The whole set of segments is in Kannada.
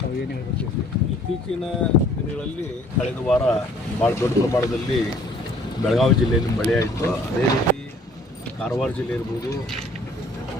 ತಾವು ಏನು ಇತ್ತೀಚಿನ ದಿನಗಳಲ್ಲಿ ಕಳೆದ ವಾರ ಭಾಳ ದೊಡ್ಡ ಪ್ರಮಾಣದಲ್ಲಿ ಬೆಳಗಾವಿ ಜಿಲ್ಲೆಯಲ್ಲಿ ಮಳೆ ಆಯಿತು. ಅದೇ ರೀತಿ ಕಾರವಾರ ಜಿಲ್ಲೆ ಇರ್ಬೋದು,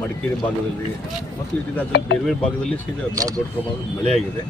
ಮಡಿಕೇರಿ ಭಾಗದಲ್ಲಿ ಮತ್ತು ಇಡೀ ರಾಜ್ಯದಲ್ಲಿ ಬೇರೆ ಬೇರೆ ಭಾಗದಲ್ಲಿ ಸೀದಾ ಭಾಳ ದೊಡ್ಡ ಪ್ರಮಾಣದಲ್ಲಿ ಮಳೆ ಆಗಿದೆ.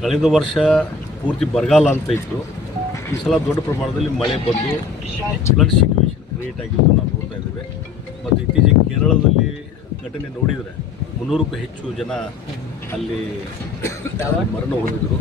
ಕಳೆದ ವರ್ಷ ಪೂರ್ತಿ ಬರಗಾಲ ಅಂತ ಇತ್ತು. ಈ ಸಲ ದೊಡ್ಡ ಪ್ರಮಾಣದಲ್ಲಿ ಮಳೆ ಬಂದು ಫ್ಲಡ್ ಸಿಚುವೇಶನ್ ಕ್ರಿಯೇಟ್ ಆಗಿದ್ದು ನಾವು ನೋಡ್ತಾ ಇದ್ದೇವೆ. ಮತ್ತು ಇತ್ತೀಚೆಗೆ ಕೇರಳದಲ್ಲಿ ಘಟನೆ ನೋಡಿದರೆ ಮುನ್ನೂರಕ್ಕೂ ಹೆಚ್ಚು ಜನ ಅಲ್ಲಿ ಮರಣ ಹೊಂದಿದ್ರು.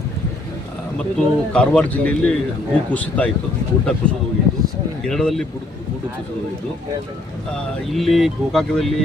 ಮತ್ತು ಕಾರವಾರ ಜಿಲ್ಲೆಯಲ್ಲಿ ಭೂ ಕುಸಿತ ಆಯಿತು ಗುಡ್ಡ ಕುಸಿದು ಹೋಗಿದ್ದು, ಕೇರಳದಲ್ಲಿ ಬುಡು ಗುಡ್ಡು ಕುಸಿದು ಹೋಗಿದ್ದು. ಇಲ್ಲಿ ಗೋಕಾಕದಲ್ಲಿ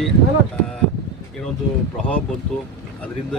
ಏನೊಂದು ಪ್ರಭಾವ ಬಂತು. ಅದರಿಂದ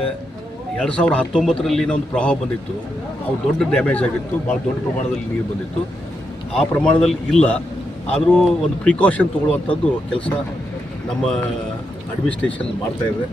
ಎರಡು ಸಾವಿರ ಹತ್ತೊಂಬತ್ತರಲ್ಲಿ ಒಂದು ಪ್ರಭಾವ ಬಂದಿತ್ತು. ಅವು ದೊಡ್ಡ ಡ್ಯಾಮೇಜ್ ಆಗಿತ್ತು, ಭಾಳ ದೊಡ್ಡ ಪ್ರಮಾಣದಲ್ಲಿ ನೀರು ಬಂದಿತ್ತು. ಆ ಪ್ರಮಾಣದಲ್ಲಿ ಇಲ್ಲ. ಆದರೂ ಒಂದು ಪ್ರಿಕಾಷನ್ ತೊಗೊಳ್ಳುವಂಥದ್ದು ಕೆಲಸ ನಮ್ಮ ಅಡ್ಮಿನಿಸ್ಟ್ರೇಷನ್ ಮಾಡ್ತಾ ಇದೆ.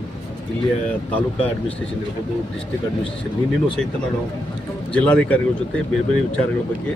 ಇಲ್ಲಿಯ ತಾಲೂಕಾ ಅಡ್ಮಿನಿಸ್ಟ್ರೇಷನ್ ಇರ್ಬೋದು ಡಿಸ್ಟಿಕ್ ಅಡ್ಮಿನಿಸ್ಟ್ರೇಷನ್ ನಿನ್ನೆನೂ ಸಹಿತ ನಾನು ಜಿಲ್ಲಾಧಿಕಾರಿಗಳ ಜೊತೆ ಬೇರೆ ಬೇರೆ ವಿಚಾರಗಳ ಬಗ್ಗೆ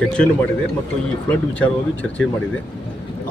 ಚರ್ಚೆಯನ್ನು ಮಾಡಿದೆ ಮತ್ತು ಈ ಫ್ಲಡ್ ವಿಚಾರವಾಗಿ ಚರ್ಚೆ ಮಾಡಿದೆ.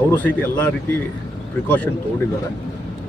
ಅವರು ಸಹಿತ ಎಲ್ಲ ರೀತಿ ಪ್ರಿಕಾಷನ್ ತೊಗೊಂಡಿದ್ದಾರೆ.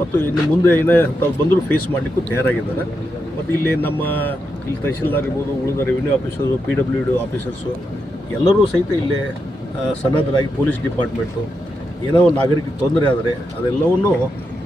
ಮತ್ತು ಇನ್ನು ಮುಂದೆ ಏನೇ ತಾವು ಬಂದರೂ ಫೇಸ್ ಮಾಡಲಿಕ್ಕೂ ತಯಾರಾಗಿದ್ದಾರೆ. ಮತ್ತು ಇಲ್ಲಿ ನಮ್ಮ ಇಲ್ಲಿ ತಹಶೀಲ್ದಾರ್ ಇರ್ಬೋದು ಉಳಿದ revenue officers P W D officers ಎಲ್ಲರೂ ಸಹಿತ ಇಲ್ಲೇ ಸನ್ನದ್ಧರಾಗಿ ಪೊಲೀಸ್ ಡಿಪಾರ್ಟ್ಮೆಂಟು ಏನೋ ನಾಗರಿಕ ತೊಂದರೆ ಆದರೆ ಅದೆಲ್ಲವನ್ನು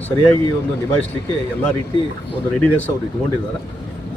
ಸರಿಯಾಗಿ ಒಂದು ನಿಭಾಯಿಸಲಿಕ್ಕೆ ಎಲ್ಲ ರೀತಿ ಒಂದು ರೆಡಿನೆಸ್ ಅವರು ಇಟ್ಕೊಂಡಿದ್ದಾರೆ.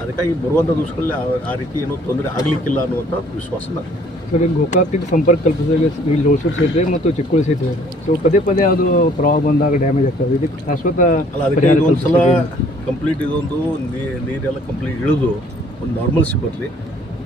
ಅದಕ್ಕಾಗಿ ಬರುವಂಥ ದಿವಸಗಳಲ್ಲಿ ಆ- ರೀತಿ ಏನೂ ತೊಂದರೆ ಆಗಲಿಕ್ಕಿಲ್ಲ ಅನ್ನುವಂಥ ವಿಶ್ವಾಸ ನನಗೆ ಸರ್ ಗೋಕಾಕಿಗೆ ಸಂಪರ್ಕ ಕಲ್ಪಿಸಿದಾಗ ಇಲ್ಲಿ ಹೊಸೂರು ಸೇತುವೆ ಮತ್ತು ಚಿಕ್ಕೋಳಿ ಸೇತುವೆ ಸೊ ಪದೇ ಪದೇ ಅದು ಪ್ರವಾಹ ಬಂದಾಗ ಡ್ಯಾಮೇಜ್ ಆಗ್ತದೆ. ಇದಕ್ಕೆ ಶಾಶ್ವತ ಅಲ್ಲ ಅದಕ್ಕೆ ಪರಿಹಾರ ಸಲ ಕಂಪ್ಲೀಟ್ ಇದೊಂದು ನೀರೆಲ್ಲ ಕಂಪ್ಲೀಟ್ ಇಳಿದು ಒಂದು ನಾರ್ಮಲ್ಸಿ ಬರಲಿ.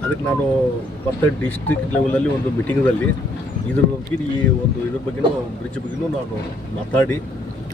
ಅದಕ್ಕೆ ನಾನು ಮತ್ತೆ ಡಿಸ್ಟ್ರಿಕ್ಟ್ ಲೆವೆಲಲ್ಲಿ ಒಂದು ಮೀಟಿಂಗಲ್ಲಿ ಇದ್ರ ಬಗ್ಗೆ ಈ ಒಂದು ಇದ್ರ ಬಗ್ಗೆನೂ ಬ್ರಿಡ್ಜ್ ಬಗ್ಗೆನೂ ನಾನು ಮಾತಾಡಿ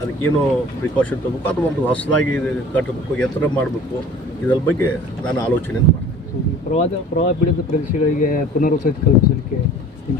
ಅದಕ್ಕೇನು ಪ್ರಿಕಾಷನ್ ತಗೋಬೇಕು ಅದು ಒಂದು ಹೊಸದಾಗಿ ಕಟ್ಟಬೇಕು ಎತ್ತರ ಮಾಡಬೇಕು. ಇದರ ಬಗ್ಗೆ ನಾನು ಆಲೋಚನೆ ಮಾಡ್ತೀನಿ. ಪ್ರವಾಹ ಪ್ರವಾಹ ಪೀಡಿತ ಪ್ರದೇಶಗಳಿಗೆ ಪುನರ್ವಸತಿ ಕಲ್ಪಿಸಲಿಕ್ಕೆ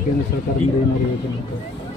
ಕೇಂದ್ರ ಸರ್ಕಾರ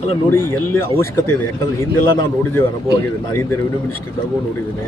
ಅಲ್ಲ ನೋಡಿ ಎಲ್ಲಿ ಅವಶ್ಯಕತೆ ಇದೆ. ಯಾಕಂದರೆ ಹಿಂದೆಲ್ಲ ನಾವು ನೋಡಿದ್ದೇವೆ ಅನುಭವ ಆಗಿದೆ. ನಾನು ಹಿಂದೆ ರೆವಿನ್ಯೂ ಮಿನಿಸ್ಟರ್ ಇದ್ದಾಗೂ ನೋಡಿದ್ದೇನೆ.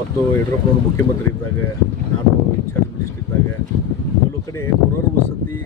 ಮತ್ತು ಯಡಿಯೂರಪ್ಪನವರು ಮುಖ್ಯಮಂತ್ರಿ ಇದ್ದಾಗ ನಾನು ಇನ್ಚಾರ್ಜ್ ಮಿನಿಸ್ಟರ್ ಇದ್ದಾಗ ಕೆಲವು ಕಡೆ ಪುನರ್ವಸತಿ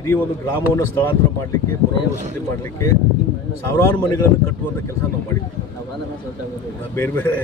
ಇಡೀ ಒಂದು ಗ್ರಾಮವನ್ನು ಸ್ಥಳಾಂತರ ಮಾಡಲಿಕ್ಕೆ ಪುನರ್ವಸತಿ ಮಾಡಲಿಕ್ಕೆ ಸಾವಿರಾರು ಮನೆಗಳನ್ನು ಕಟ್ಟುವಂಥ ಕೆಲಸ ನಾವು ಮಾಡಿದ್ವಿ. ಬೇರೆ ಬೇರೆ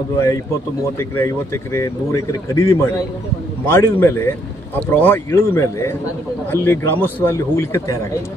ಒಂದು ಇಪ್ಪತ್ತು, ಮೂವತ್ತು ಎಕರೆ, ಐವತ್ತು ಎಕರೆ, ನೂರು ಎಕರೆ ಖರೀದಿ ಮಾಡಿ, ಮಾಡಿದ ಮೇಲೆ, ಆ ಪ್ರವಾಹ ಇಳಿದ ಮೇಲೆ ಅಲ್ಲಿ ಗ್ರಾಮಸ್ಥರು ಅಲ್ಲಿ ಹೋಗ್ಲಿಕ್ಕೆ ತಯಾರಾಗಿದೆ.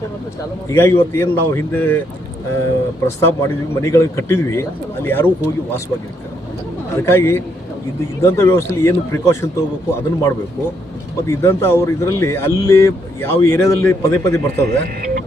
ಹೀಗಾಗಿ ಇವತ್ತು ಏನು ನಾವು ಹಿಂದೆ ಪ್ರಸ್ತಾಪ ಮಾಡಿದ್ವಿ ಮನೆಗಳನ್ನು ಕಟ್ಟಿದ್ವಿ, ಅಲ್ಲಿ ಯಾರೂ ಹೋಗಿ ವಾಸವಾಗಿರ್ತಾರೆ. ಅದಕ್ಕಾಗಿ ಇದು ಇದ್ದಂಥ ವ್ಯವಸ್ಥೆಯಲ್ಲಿ ಏನು ಪ್ರಿಕಾಷನ್ ತೊಗೋಬೇಕು, ಅದನ್ನು ಮಾಡಬೇಕು. ಮತ್ತು ಇದ್ದಂಥ ಅವರು ಇದರಲ್ಲಿ, ಅಲ್ಲಿ ಯಾವ ಏರಿಯಾದಲ್ಲಿ ಪದೇ ಪದೇ ಬರ್ತದೆ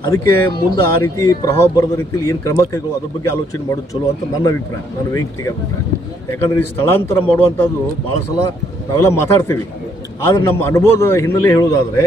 ಅದಕ್ಕೆ ಮುಂದೆ ಆ ರೀತಿ ಪ್ರಭಾವ ಬರದ ರೀತಿಯಲ್ಲಿ ಏನು ಕ್ರಮ ಕೈಗೊಳ್ಳೋ ಅದ್ರ ಬಗ್ಗೆ ಆಲೋಚನೆ ಮಾಡೋದು ಚಲೋ ಅಂತ ನನ್ನ ಅಭಿಪ್ರಾಯ, ನನ್ನ ವೈಯಕ್ತಿಕ ಅಭಿಪ್ರಾಯ. ಯಾಕಂದರೆ ಈ ಸ್ಥಳಾಂತರ ಮಾಡುವಂಥದ್ದು ಭಾಳ ಸಲ ನಾವೆಲ್ಲ ಮಾತಾಡ್ತೀವಿ. ಆದರೆ ನಮ್ಮ ಅನುಭವದ ಹಿನ್ನೆಲೆ ಹೇಳೋದಾದರೆ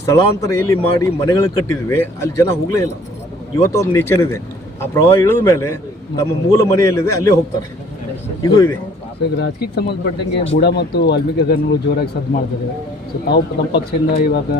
ಸ್ಥಳಾಂತರ ಎಲ್ಲಿ ಮಾಡಿ ಮನೆಗಳು ಕಟ್ಟಿದ್ವಿ, ಅಲ್ಲಿ ಜನ ಹೋಗಲೇ ಇಲ್ಲ. ಇವತ್ತು ಒಂದು ನೇಚರ್ ಇದೆ. ಆ ಪ್ರವಾಹ ಇಳಿದ ಮೇಲೆ ನಮ್ಮ ಮೂಲ ಮನೆಯಲ್ಲಿದೆ, ಅಲ್ಲೇ ಹೋಗ್ತಾರೆ. ಇದು ಇದೆ. ಸೊ ಈಗ ರಾಜಕೀಯಕ್ಕೆ ಸಂಬಂಧಪಟ್ಟಂಗೆ ಬುಡ ಮತ್ತು ವಾಲ್ಮೀಕಿ ಗಣಗಳು ಜೋರಾಗಿ ಸದ್ದು ಮಾಡ್ತಿದ್ದಾರೆ. ಸೊ ತಾವು ನಮ್ಮ ಪಕ್ಷದಿಂದ ಇವಾಗ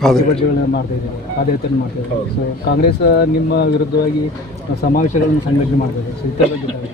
ಪ್ರತಿಭಟನೆಗಳನ್ನ ಮಾಡ್ತಾ ಇದ್ದಾರೆ ಪಾದಯಾತ್ರೆ ಮಾಡ್ತಾ ಇದ್ದಾರೆ. ಸೊ ಕಾಂಗ್ರೆಸ್ ನಿಮ್ಮ ವಿರುದ್ಧವಾಗಿ ಸಮಾವೇಶಗಳನ್ನು ಸಂಘಟನೆ ಮಾಡ್ತಾ ಇದೆ ಸೊ ಇತರ ಬಗ್ಗೆ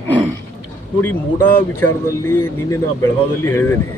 ನೋಡಿ ಮೂಡಾ ವಿಚಾರದಲ್ಲಿ ನಿನ್ನೆ ನಾವು ಬೆಳಗಾವದಲ್ಲಿ ಹೇಳಿದ್ದೇನೆ.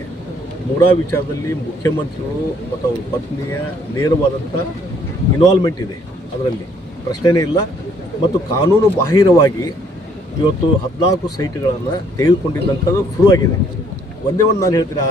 ಮೂಡಾ ವಿಚಾರದಲ್ಲಿ ಮುಖ್ಯಮಂತ್ರಿಗಳು ಮತ್ತು ಅವ್ರ ಪತ್ನಿಯ ನೇರವಾದಂಥ ಇನ್ವಾಲ್ವ್ಮೆಂಟ್ ಇದೆ ಅದರಲ್ಲಿ. ಪ್ರಶ್ನೆನೇ ಇಲ್ಲ. ಮತ್ತು ಕಾನೂನು ಬಾಹಿರವಾಗಿ ಇವತ್ತು ಹದಿನಾಲ್ಕು ಸೈಟ್ಗಳನ್ನು ತೆಗೆದುಕೊಂಡಿದ್ದಂಥದ್ದು ಫ್ರೂ ಆಗಿದೆ. ಒಂದೇ ಒಂದು ನಾನು ಹೇಳ್ತೀನಿ,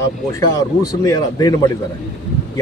ಆ ಬಹುಶಃ ಆ ರೂಲ್ಸನ್ನು ಯಾರು ಅಧ್ಯಯನ ಮಾಡಿದ್ದಾರೆ.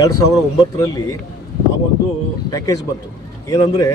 ಎರಡು ಸಾವಿರದ ಒಂಬತ್ತರಲ್ಲಿ ಆ ಒಂದು ಪ್ಯಾಕೇಜ್ ಬಂತು. ಏನಂದರೆ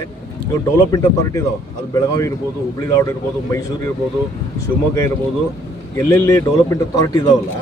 ಇವಾಗ ಡೆವಲಪ್ಮೆಂಟ್ ಅಥಾರಿಟಿ ಇದಾವೆ. ಅದು ಬೆಳಗಾವಿ ಇರ್ಬೋದು, ಹುಬ್ಳಿ ಧಾರವಾಡ ಇರ್ಬೋದು, ಮೈಸೂರು ಇರ್ಬೋದು, ಶಿವಮೊಗ್ಗ ಇರ್ಬೋದು, ಎಲ್ಲೆಲ್ಲಿ ಡೆವಲಪ್ಮೆಂಟ್ ಅಥಾರಿಟಿ ಇದಾವಲ್ಲ,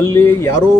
ಅಲ್ಲಿ ಯಾರೂ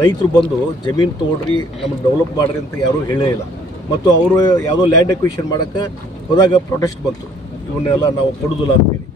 ರೈತರು ಬಂದು ಜಮೀನು ತೊಗೊಳ್ರಿ ನಮಗೆ ಡೆವಲಪ್ ಮಾಡ್ರಿ ಅಂತ ಯಾರೂ ಹೇಳೇ ಇಲ್ಲ. ಮತ್ತು ಅವರು ಯಾವುದೋ ಲ್ಯಾಂಡ್ ಅಕ್ವಿಷನ್ ಮಾಡೋಕ್ಕೆ ಹೋದಾಗ ಪ್ರೊಟೆಸ್ಟ್ ಬಂತು. ಇವನ್ನೆಲ್ಲ ನಾವು ಕೊಡೋದಿಲ್ಲ ಅಂತೇಳಿ.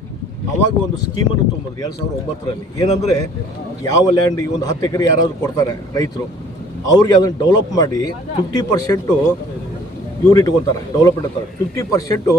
ಅವಾಗ ಒಂದು ಸ್ಕೀಮನ್ನು ತೊಗೊಂಬಂದ್ರು, ಎರಡು ಸಾವಿರದ ಒಂಬತ್ತರಲ್ಲಿ. ಏನಂದರೆ, ಯಾವ ಲ್ಯಾಂಡ್ ಈ ಒಂದು ಹತ್ತು ಎಕರೆ ಯಾರಾದರೂ ಕೊಡ್ತಾರೆ ರೈತರು, ಅವ್ರಿಗೆ ಅದನ್ನು ಡೆವಲಪ್ ಮಾಡಿ ಫಿಫ್ಟಿ ಪರ್ಸೆಂಟು ಇವ್ರು ಇಟ್ಕೊತಾರೆ ಡೆವಲಪ್ಮೆಂಟ್ ಅಂತಾರೆ. Fifty percent